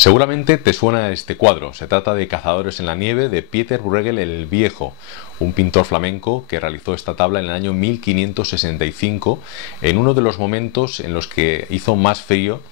Seguramente te suena este cuadro. Se trata de Cazadores en la nieve de Pieter Bruegel el Viejo, un pintor flamenco que realizó esta tabla en el año 1565 en uno de los momentos en los que hizo más frío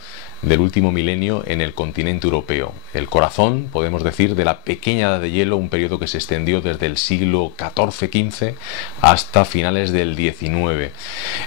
del último milenio en el continente europeo. El corazón, podemos decir, de la pequeña edad de hielo, un periodo que se extendió desde el siglo XIV-XV hasta finales del XIX.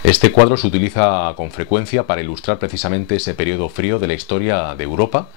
Este cuadro se utiliza con frecuencia para ilustrar precisamente ese periodo frío de la historia de Europa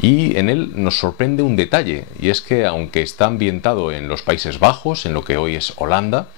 y en él nos sorprende un detalle y es que aunque está ambientado en los Países Bajos, en lo que hoy es Holanda,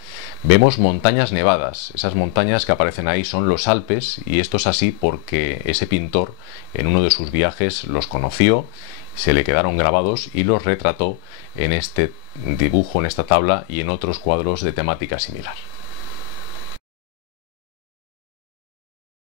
vemos montañas nevadas. Esas montañas que aparecen ahí son los Alpes y esto es así porque ese pintor en uno de sus viajes los conoció, se le quedaron grabados y los retrató en este dibujo, en esta tabla y en otros cuadros de temática similar.